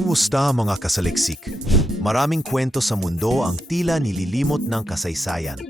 Kumusta mga kasaliksik? Maraming kwento sa mundo ang tila nililimot ng kasaysayan.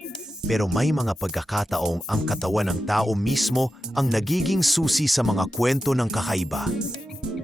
Pero may mga pagkakataong ang katawan ng tao mismo ang nagiging susi sa mga kwento ng kakaiba.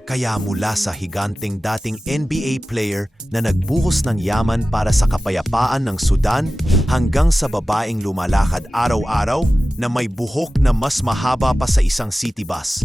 Kaya mula sa higanteng dating NBA player na nagbuhos ng yaman para sa kapayapaan ng Sudan hanggang sa babaeng lumalakad araw-araw na may buhok na mas mahaba pa sa isang city bus,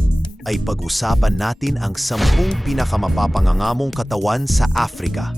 ay pag-usapan natin ang sampung pinakamapapangangamong katawan sa Afrika.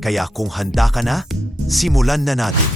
Kaya kung handa ka na, simulan na natin.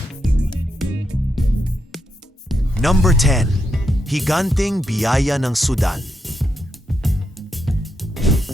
Number 10. Higanting Biyaya ng Sudan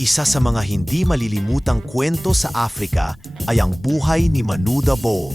isa sa mga hindi malilimutang kwento sa Afrika ay ang buhay ni Manu Dabo,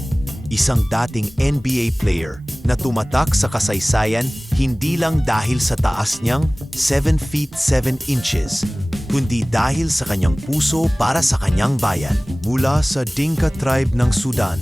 isang dating NBA player na tumatak sa kasaysayan hindi lang dahil sa taas niyang 7 feet 7 inches, kundi dahil sa kanyang puso para sa kanyang bayan. Mula sa Dinka tribe ng Sudan,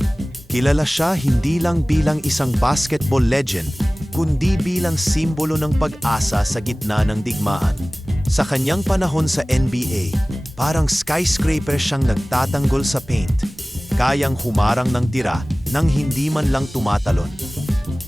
kilala siya hindi lang bilang isang basketball legend, kundi bilang simbolo ng pag-asa sa gitna ng digmaan. Sa kanyang panahon sa NBA, parang skyscraper siyang nagtatanggol sa paint. Kayang humarang ng tira nang hindi man lang tumatalon.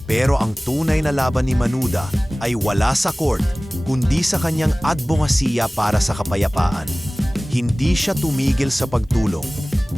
Pero ang tunay na laban ni Manuda ay wala sa court, kundi sa kanyang adbongasiya para sa kapayapaan. Hindi siya tumigil sa pagtulong.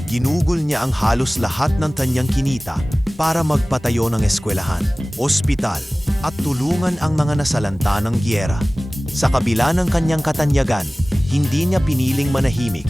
Ginugol niya ang halos lahat ng kanyang kinita para magpatayo ng eskwelahan, ospital, at tulungan ang mga nasalanta ng gyera. Sa kabila ng kanyang katanyagan, hindi niya piniling manahimik.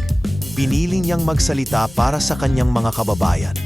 Piniling niyang magsalita para sa kanyang mga kababayan.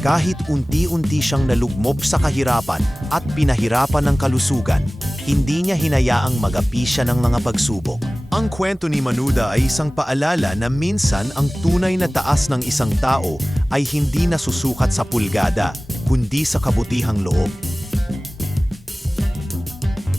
Kahit unti-unti siyang nalugmob sa kahirapan at pinahirapan ng kalusugan, hindi niya hinayaang magapi siya ng mga pagsubok. Ang kwento ni Manuda ay isang paalala na minsan ang tunay na taas ng isang tao ay hindi nasusukat sa pulgada, kundi sa kabutihang loob.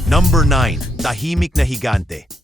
Number 9. Tahimik na Higante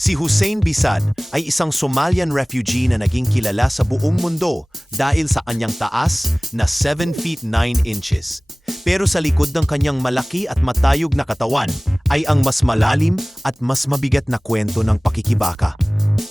Si Hussein Bisad ay isang Somalian refugee na naging kilala sa buong mundo dahil sa kanyang taas na 7 feet 9 inches. Pero sa likod ng kanyang malaki at matayog na katawan ay ang mas malalim at mas mabigat na kwento ng pakikibaka.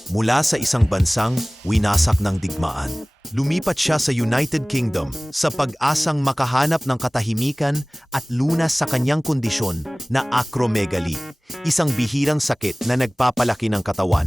Mula sa isang bansang winasak ng digmaan. Lumipat siya sa United Kingdom sa pag-asang makahanap ng katahimikan at lunas sa kanyang kondisyon na acromegaly, isang bihirang sakit na nagpapalaki ng katawan.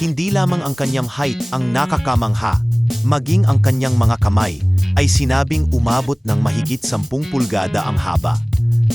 Hindi lamang ang kanyang height ang nakakamangha, maging ang kanyang mga kamay ay sinabing umabot ng mahigit 10 pulgada ang haba.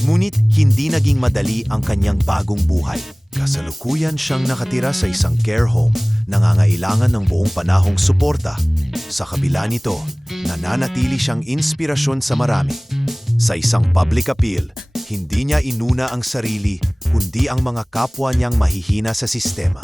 Ngunit hindi naging madali ang kanyang bagong buhay. Kasalukuyan siyang nakatira sa isang care home, nangangailangan ng buong panahong suporta. Sa kabila nito, nananatili siyang inspirasyon sa marami. Sa isang public appeal, hindi niya inuna ang sarili kundi ang mga kapwa niyang mahihina sa sistema.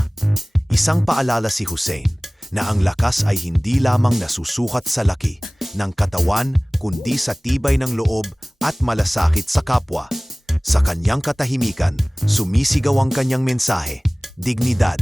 Isang paalala si Hussein na ang lakas ay hindi lamang nasusukat sa laki ng katawan kundi sa tibay ng loob at malasakit sa kapwa. Sa kanyang katahimikan, sumisigaw ang kanyang mensahe, dignidad,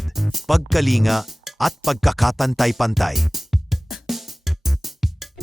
pagkalinga at pagkakapantay-pantay.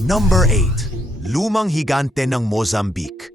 Number 8. Lumang Higante ng Mozambique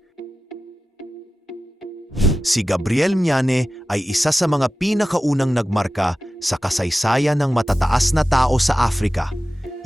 Si Gabriel Miane ay isa sa mga pinakaunang nagmarka sa kasaysayan ng matataas na tao sa Afrika.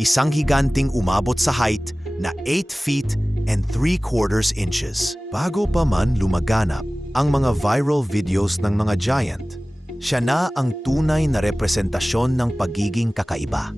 Isang higanting umabot sa height na 8 feet and 3 quarters inches. Bago pa man lumaganap ang mga viral videos ng mga giant, siya na ang tunay na representasyon ng pagiging kakaiba.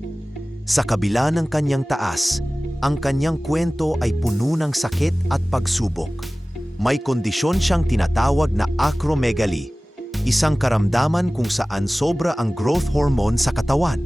Sa kabila ng kanyang taas, ang kanyang kwento ay puno ng sakit at pagsubok. May kondisyon siyang tinatawag na acromegaly, isang karamdaman kung saan sobra ang growth hormone sa katawan.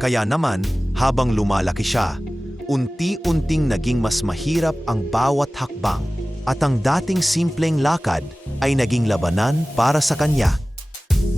Kaya naman, habang lumalaki siya, unti-unting naging mas mahirap ang bawat hakbang at ang dating simpleng lakad ay naging labanan para sa kanya.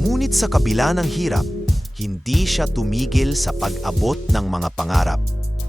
Ngunit sa kabila ng hirap, hindi siya tumigil sa pag-abot ng mga pangarap.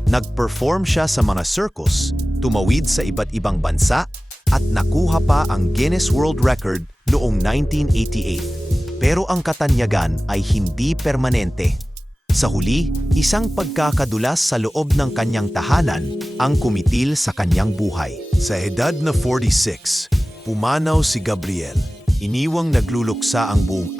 Nag-perform siya sa mga circus, tumawid sa iba't ibang bansa, at nakuha pa ang Guinness World Record noong 1988. Pero ang katanyagan ay hindi permanente. Sa huli, isang pagkakadulas sa loob ng kanyang tahanan ang kumitil sa kanyang buhay. Sa edad na 46, pumanaw si Gabriel. Iniwang nagluluksa ang buong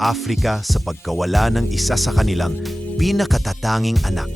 Afrika sa pagkawala ng isa sa kanilang pinakatatanging anak.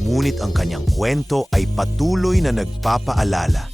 Ngunit ang kanyang kwento ay patuloy na nagpapaalala.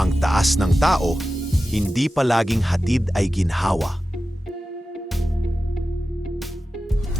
Ang taas ng tao, hindi palaging hatid ay ginhawa.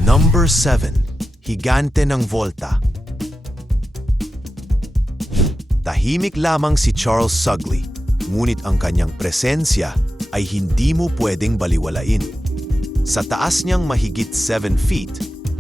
Number 7. Higante ng Volta Tahimik lamang si Charles Sugley, ngunit ang kanyang presensya ay hindi mo pwedeng baliwalain. Sa taas niyang mahigit 7 feet,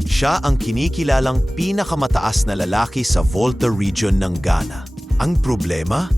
siya ang kinikilalang pinakamataas na lalaki sa Volta region ng Ghana. Ang problema?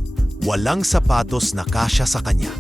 Walang sapatos na kasya sa kanya.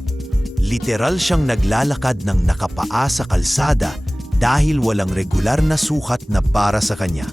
Literal siyang naglalakad ng nakapaa sa kalsada dahil walang regular na sukat na para sa kanya.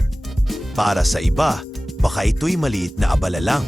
Para sa iba, baka ito'y maliit na abala lang.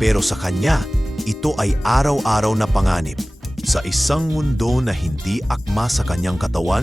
Pero sa kanya, ito ay araw-araw na panganib. Sa isang mundo na hindi akma sa kanyang katawan,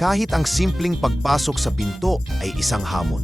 kahit ang simpleng pagpasok sa pinto ay isang hamon.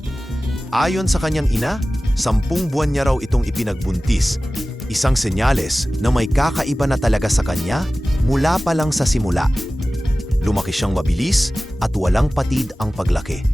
Ayon sa kanyang ina, sampung buwan niya raw itong ipinagbuntis. Isang senyales na may kakaiba na talaga sa kanya mula pa lang sa simula. Lumaki siyang mabilis at walang patid ang paglaki.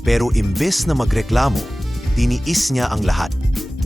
Pero imbes na magreklamo, tiniis niya ang lahat.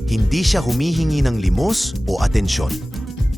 Hindi siya humihingi ng limos o atensyon.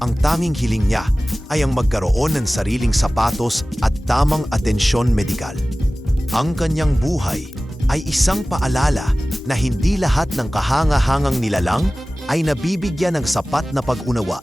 Ang tanging hiling niya ay ang magkaroon ng sariling sapatos at tamang atensyon medikal. Ang kanyang buhay ay isang paalala na hindi lahat ng kahanga-hangang nilalang ay nabibigyan ng sapat na pag-unawa.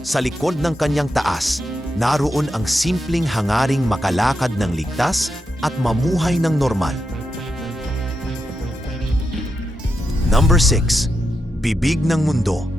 Sa likod ng kanyang taas, naroon ang simpleng hangaring makalakad ng ligtas at mamuhay ng normal. Number 6. Bibig ng Mundo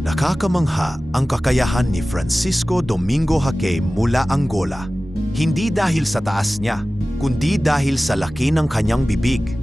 Nakakamangha ang kakayahan ni Francisco Domingo Haque mula Angola. Hindi dahil sa taas niya, kundi dahil sa laki ng kanyang bibig.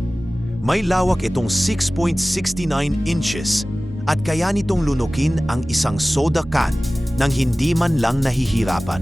May lawak itong 6.69 inches at kaya nitong lunukin ang isang soda can nang hindi man lang nahihirapan.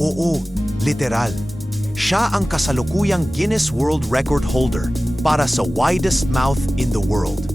Oo, literal. Siya ang kasalukuyang Guinness World Record holder para sa widest mouth in the world.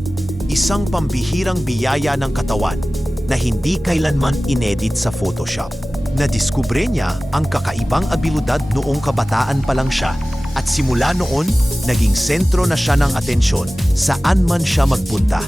Isang pambihirang biyaya ng katawan na hindi kailanman inedit sa Photoshop. Nadiskubre niya ang kakaibang abilidad noong kabataan pa lang siya at simula noon, naging sentro na siya ng atensyon saan man siya magpunta.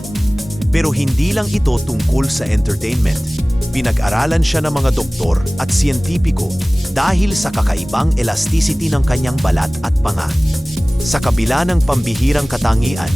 Pero hindi lang ito tungkol sa entertainment. Pinag-aralan siya ng mga doktor at siyentipiko dahil sa kakaibang elasticity ng kanyang balat at panga. Sa kabila ng pambihirang katangian,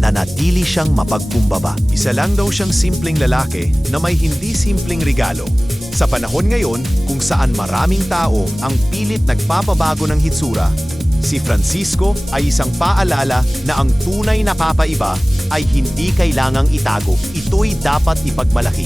nanatili siyang mapagkumbaba. Isa lang daw siyang simpleng lalaki na may hindi simpleng regalo. Sa panahon ngayon kung saan maraming tao ang pilit nagpapabago ng hitsura, si Francisco ay isang paalala na ang tunay na papaiba ay hindi kailangang itago. Ito'y dapat ipagmalaki.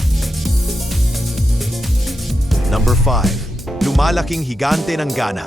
Number 5. Lumalaking higante ng Ghana.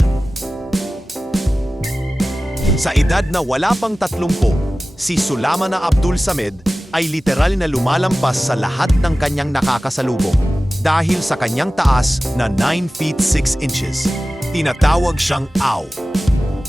Sa edad na wala pang 30, si Sulamana Abdul Samed ay literal na lumalampas sa lahat ng kanyang nakakasalubong dahil sa kanyang taas na 9 feet 6 inches. Tinatawag siyang Aw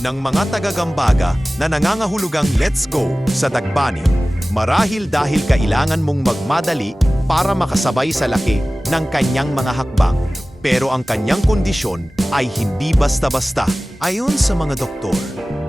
ng mga taga-Gambaga na nangangahulugang let's go sa Dagbani marahil dahil kailangan mong magmadali para makasabay sa laki ng kanyang mga hakbang. Pero ang kanyang kondisyon ay hindi basta-basta. Ayon sa mga doktor,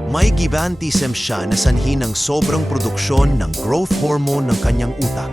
may gibantism siya na sanhi ng sobrang produksyon ng growth hormone ng kanyang utak.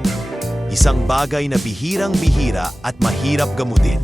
Isang bagay na bihirang-bihira at mahirap gamutin,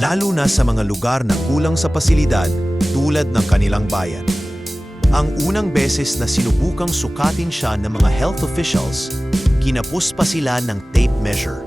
lalo na sa mga lugar na kulang sa pasilidad tulad ng kanilang bayan. Ang unang beses na sinubukang sukatin siya ng mga health officials, kinapos pa sila ng tape measure.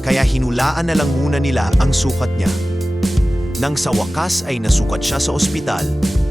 Kaya hinulaan na lang muna nila ang sukat niya. Nang sa wakas ay nasukat siya sa ospital,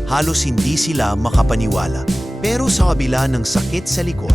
halos hindi sila makapaniwala. Pero sa kabila ng sakit sa likod,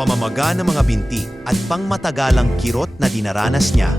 pamamaga ng mga binti at pangmatagalang kirot na dinaranas niya,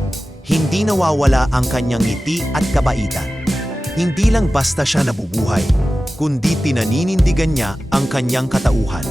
hindi nawawala ang kanyang ngiti at kabaitan. Hindi lang basta siya nabubuhay, kundi pinaninindigan niya ang kanyang katauhan.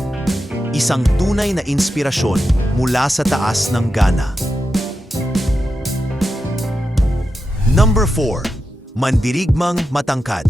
Isang tunay na inspirasyon mula sa taas ng Ghana. Number 4. Mandirigmang Matangkad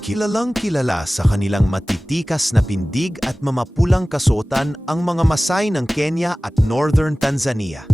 Kilalang kilala sa kanilang matitikas na pindig at mamapulang kasuotan ang mga Masay ng Kenya at Northern Tanzania.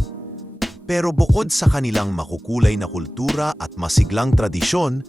Pero bukod sa kanilang makukulay na kultura at masiglang tradisyon,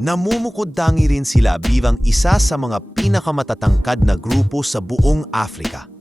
namumukod tangi rin sila bilang isa sa mga pinakamatatangkad na grupo sa buong Afrika.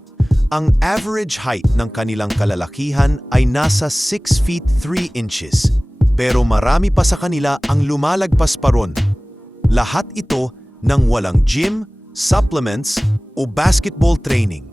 Ang average height ng kanilang kalalakihan ay nasa 6 feet 3 inches, pero marami pa sa kanila ang lumalagpas pa ron. Lahat ito nang walang gym, supplements o basketball training.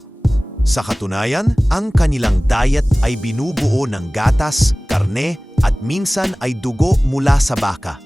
Sa katunayan, ang kanilang diet ay binubuo ng gatas, karne at minsan ay dugo mula sa baka.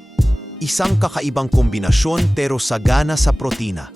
Isang kakaibang kombinasyon pero sagana sa protina.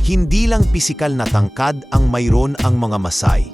Hindi lang pisikal na tangkad ang mayroon ang mga Masay.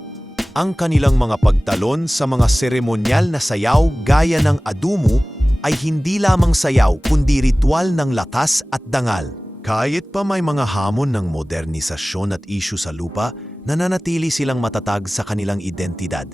Ang kanilang mga pagtalon sa mga seremonyal na sayaw gaya ng adumu ay hindi lamang sayaw kundi ritual ng lakas at dangal. Kahit pa may mga hamon ng modernisasyon at isyu sa lupa, nananatili silang matatag sa kanilang identidad.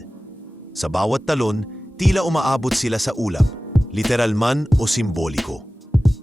Sa bawat talon, tila umaabot sila sa ulap, literal man o simboliko.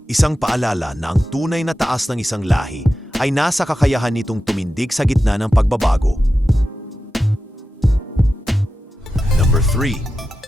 Isang paalala na ang tunay na taas ng isang lahi ay nasa kakayahan nitong tumindig sa gitna ng pagbabago. Number 3.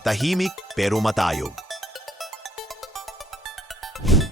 Tahimik pero matayog.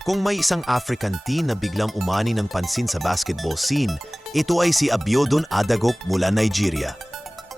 Kung may isang African teen na biglang umani ng pansin sa basketball scene, ito ay si Abiodun Adagop mula Nigeria.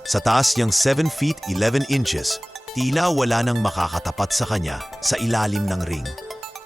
Sa taas niyang 7 feet 11 inches, tila wala nang makakatapat sa kanya sa ilalim ng ring.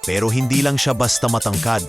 Pero hindi lang siya basta matangkad,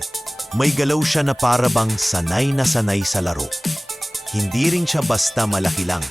may galaw siya na para bang sanay na sanay sa laro. Hindi rin siya basta malaki lang.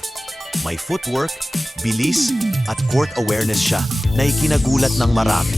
May footwork, bilis, at court awareness siya na ikinagulat ng marami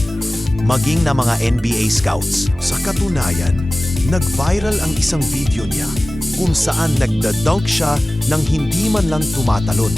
maging na mga NBA scouts. Sa katunayan, nag-viral ang isang video niya kung saan nagda-dunk siya nang hindi man lang tumatalon.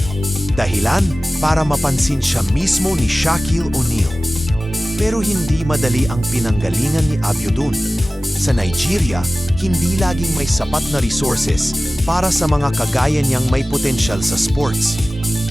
Dahilan para mapansin siya mismo ni Shaquille O'Neal. Pero hindi madali ang pinanggalingan ni Abiodun. Sa Nigeria, hindi laging may sapat na resources para sa mga kagaya niyang may potensyal sa sports.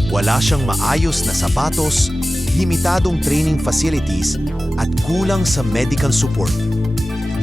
Wala siyang maayos na sapatos, limitadong training facilities at kulang sa medical support.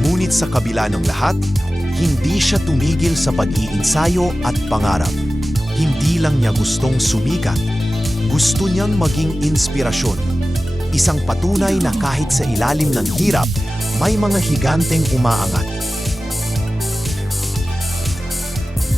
Ngunit sa kabila ng lahat, hindi siya tumigil sa pag-iinsayo at pangarap. Hindi lang niya gustong sumikat, gusto niyang maging inspirasyon. Isang patunay na kahit sa ilalim ng hirap, may mga higanteng umaangat.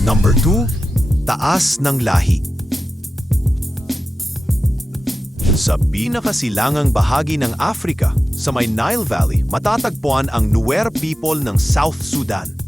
Number 2, taas ng lahi. Sa pinakasilangang bahagi ng Africa, sa may Nile Valley, matatagpuan ang Nuer people ng South Sudan.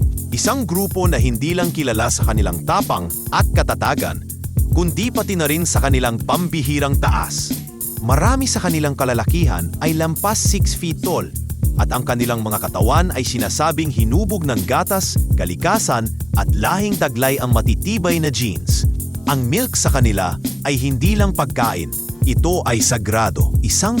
Isang grupo na hindi lang kilala sa kanilang tapang at katatagan, kundi pati na rin sa kanilang pambihirang taas. Marami sa kanilang kalalakihan ay lampas 6 feet tall at ang kanilang mga katawan ay sinasabing hinubog ng gatas, kalikasan at lahing taglay ang matitibay na genes. Ang milk sa kanila ay hindi lang pagkain, ito ay sagrado, isang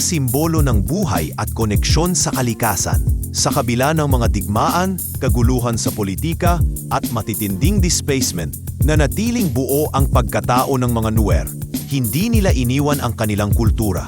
simbolo ng buhay at koneksyon sa kalikasan. Sa kabila ng mga digmaan, kaguluhan sa politika at matitinding displacement, na natiling buo ang pagkatao ng mga Nuer. Hindi nila iniwan ang kanilang kultura.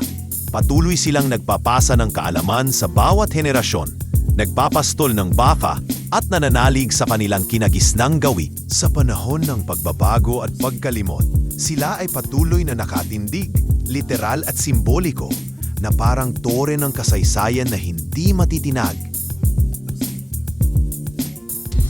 Patuloy silang nagpapasa ng kaalaman sa bawat henerasyon, nagpapastol ng baka at nananalig sa kanilang kinagisnang gawi. Sa panahon ng pagbabago at pagkalimot, sila ay patuloy na nakatindig literal at simboliko na parang tore ng kasaysayan na hindi matitinag.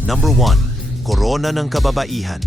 Number 1. Korona ng Kababaihan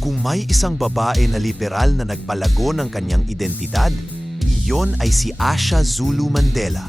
Kung may isang babae na literal na nagpalago ng kanyang identidad, iyon ay si Asha Zulu Mandela.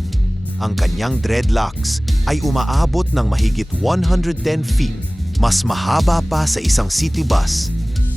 Ang kanyang dreadlocks ay umaabot ng mahigit 110 feet, mas mahaba pa sa isang city bus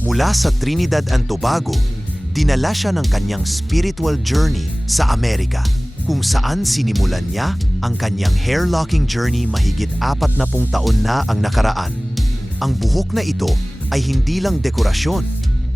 Mula sa Trinidad and Tobago, dinala siya ng kanyang spiritual journey sa Amerika, kung saan sinimulan niya ang kanyang hair-locking journey mahigit apat na pung taon na ang nakaraan. Ang buhok na ito ay hindi lang dekorasyon.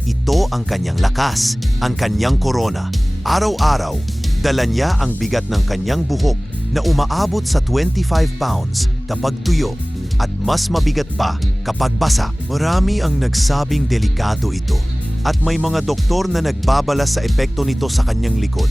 Ito ang kanyang lakas, ang kanyang korona. Araw-araw, dala niya ang bigat ng kanyang buhok na umaabot sa 25 pounds kapag tuyo at mas mabigat pa kapag basa. Marami ang nagsabing delikado ito at may mga doktor na nagbabala sa epekto nito sa kanyang likod.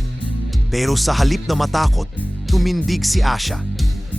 Pero sa halip na matakot, tumindig si Asha.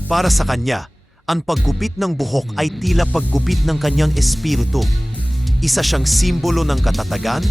Para sa kanya, ang paggupit ng buhok ay tila paggupit ng kanyang espiritu. Isa siyang simbolo ng katatagan,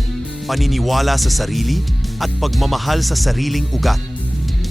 paniniwala sa sarili, at pagmamahal sa sariling ugat.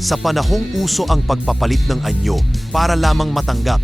Sa panahong uso ang pagpapalit ng anyo para lamang matanggap,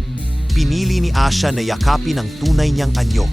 pinili ni Asha na yakapin ang tunay niyang anyo.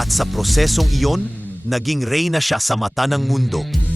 At sa prosesong iyon, naging reyna siya sa mata ng mundo.